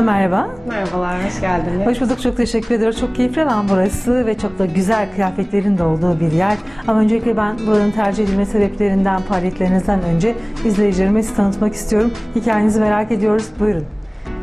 Hanım merhaba. Merhabalar, hoş geldiniz. Hoş bulduk, çok teşekkür ediyoruz. Çok keyifli alan burası ve çok da güzel kıyafetlerin de olduğu bir yer. Ama öncelikle ben buranın tercih edilme sebeplerinden, faaliyetlerinizden önce izleyicilerime sizi tanıtmak istiyorum. Hikayenizi merak ediyoruz. Buyurun.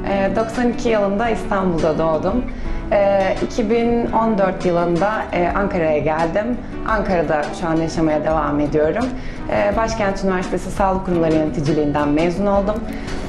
Ee, 92 yılında İstanbul'da doğdum. Ee, 2014 yılında e, Ankara'ya geldim. Ankara'da şu an yaşamaya devam ediyorum. Ee, Başkent Üniversitesi Sağlık Kurumları Yöneticiliğinden mezun oldum.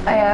Ee,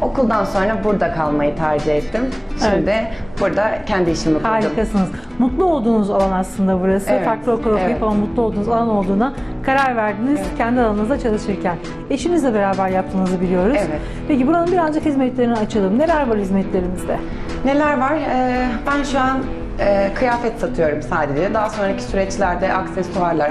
okuldan sonra burada kalmayı tercih ettim. Şimdi burada kendi işimi kurdum. Harikasınız. Mutlu olduğunuz alan aslında burası. Evet, Farklı okul okuyup evet. ama mutlu olduğunuz alan olduğuna karar verdiniz kendi alanınızda çalışırken. Eşinizle beraber yaptığınızı biliyoruz. Evet. Peki buranın birazcık hizmetlerini açalım. Neler var hizmetlerimizde? Neler var? Ee, ben şu an e, kıyafet satıyorum sadece. Daha sonraki süreçlerde aksesuarlar,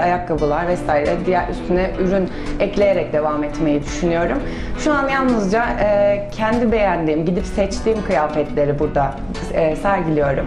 ayakkabılar vesaire diğer üstüne ürün ekleyerek devam etmeyi düşünüyorum. Şu an yalnızca e, kendi beğendiğim, gidip seçtiğim kıyafetleri burada e, sergiliyorum.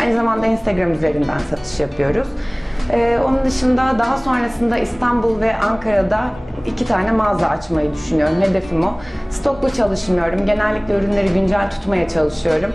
Aynı zamanda Instagram üzerinden satış yapıyoruz. Ee, onun dışında daha sonrasında İstanbul ve Ankara'da iki tane mağaza açmayı düşünüyorum. Hedefim o. Stoklu çalışmıyorum. Genellikle ürünleri güncel tutmaya çalışıyorum.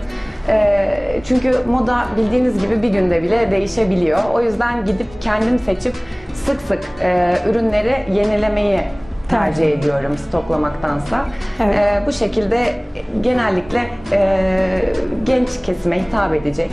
Ee, çünkü moda bildiğiniz gibi bir günde bile değişebiliyor. O yüzden gidip kendim seçip sık sık e, ürünleri yenilemeyi tercih ediyorum stoklamaktansa. Evet. Ee, bu şekilde genellikle e, genç kesime hitap edecek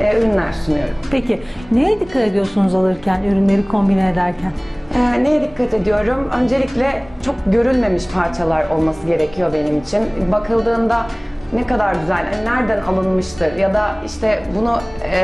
e, ürünler sunuyorum. Peki neye dikkat ediyorsunuz alırken, ürünleri kombine ederken? Ee, neye dikkat ediyorum? Öncelikle çok görülmemiş parçalar olması gerekiyor benim için. Bakıldığında ne kadar güzel, yani nereden alınmıştır ya da işte bunu e,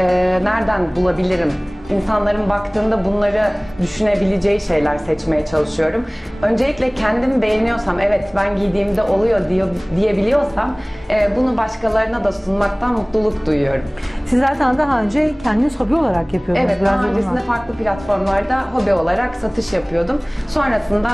nereden bulabilirim? İnsanların baktığında bunları düşünebileceği şeyler seçmeye çalışıyorum. Öncelikle kendim beğeniyorsam, evet ben giydiğimde oluyor diye, diyebiliyorsam e, bunu başkalarına da sunmaktan mutluluk duyuyorum. Siz zaten daha önce kendiniz hobi olarak yapıyordunuz. Evet, Biraz daha da öncesinde bundan. farklı platformlarda hobi olarak satış yapıyordum. Sonrasında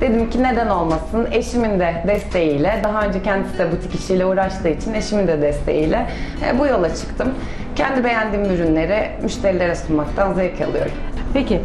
dedim ki neden olmasın? Eşimin de desteğiyle, daha önce kendisi de butik işiyle uğraştığı için eşimin de desteğiyle e, bu yola çıktım. Kendi beğendiğim ürünleri müşterilere sunmaktan zevk alıyorum. Peki,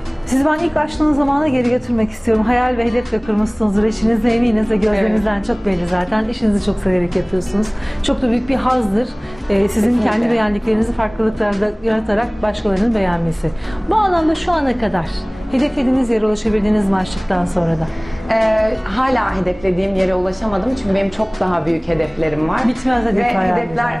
sizi ben ilk açtığınız zamana geri götürmek istiyorum. Hayal ve hedefle kurmuşsunuzdur. Eşinizle eminiz ve gözlerinizden çok belli zaten. İşinizi çok severek yapıyorsunuz. Çok da büyük bir hazdır. Ee, sizin Kesinlikle. kendi beğendiklerinizi farklılıklarda yaratarak başkalarının beğenmesi. Bu anlamda şu ana kadar hedeflediğiniz yere ulaşabildiniz mi açtıktan sonra da? Ee, hala hedeflediğim yere ulaşamadım çünkü benim çok daha büyük hedeflerim var. Bitmez hedef Ve hedefler zaten.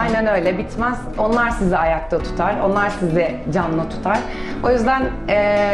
aynen öyle bitmez. Onlar sizi ayakta tutar, onlar sizi canlı tutar. O yüzden e,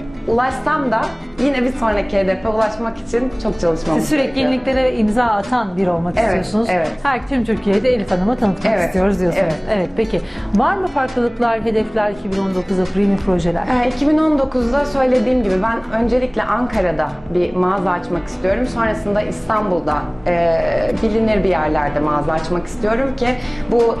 ulaşsam da yine bir sonraki hedefe ulaşmak için çok çalışmamız Siz sürekli gerekiyor. yeniliklere imza atan biri olmak Evet, istiyorsunuz. evet. Her tüm Türkiye'de Elif Hanım'ı tanıtmak Evet, istiyoruz diyorsunuz. evet. evet. Peki var mı farklılıklar, hedefler 2019'da premium projeler? Ee, 2019'da söylediğim gibi ben öncelikle Ankara'da bir mağaza açmak istiyorum. Sonrasında İstanbul'da e, bilinir bir yerlerde mağaza açmak istiyorum ki bu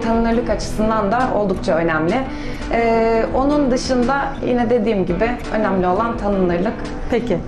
tanınırlık açısından da oldukça önemli. E, onun dışında yine dediğim gibi önemli olan tanınırlık. Peki.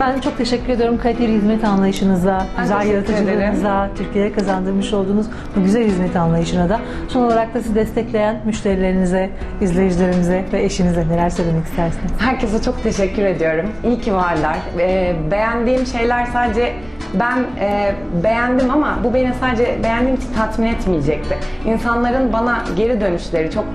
Ben çok teşekkür ediyorum kaliteli hizmet anlayışınıza, Ben güzel yaratıcılığınıza, Türkiye'ye kazandırmış olduğunuz bu güzel hizmet anlayışına da son olarak da sizi destekleyen müşterilerinize, izleyicilerimize ve eşinize neler söylemek istersiniz? Herkese çok teşekkür ediyorum. İyi ki varlar. E, beğendiğim şeyler sadece ben e, beğendim ama bu beni sadece beğendiğim için tatmin etmeyecekti. İnsanların bana geri dönüşleri çok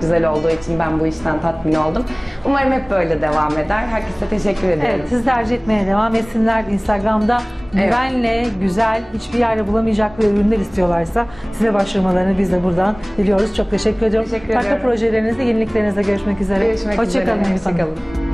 güzel olduğu için ben bu işten tatmin oldum. Umarım hep böyle devam eder. Herkese teşekkür ediyorum. Evet, sizi tercih etmeye devam etsinler. Instagram'da Evet. güvenle, güzel, hiçbir yerde bulamayacakları ürünler istiyorlarsa size başvurmalarını biz de buradan diliyoruz. Çok teşekkür ediyorum. Teşekkür Farklı ediyorum. projelerinizde, yeniliklerinizde görüşmek üzere. Görüşmek Hoşça üzere. kalın Elif Hanım. Hoşça kalın.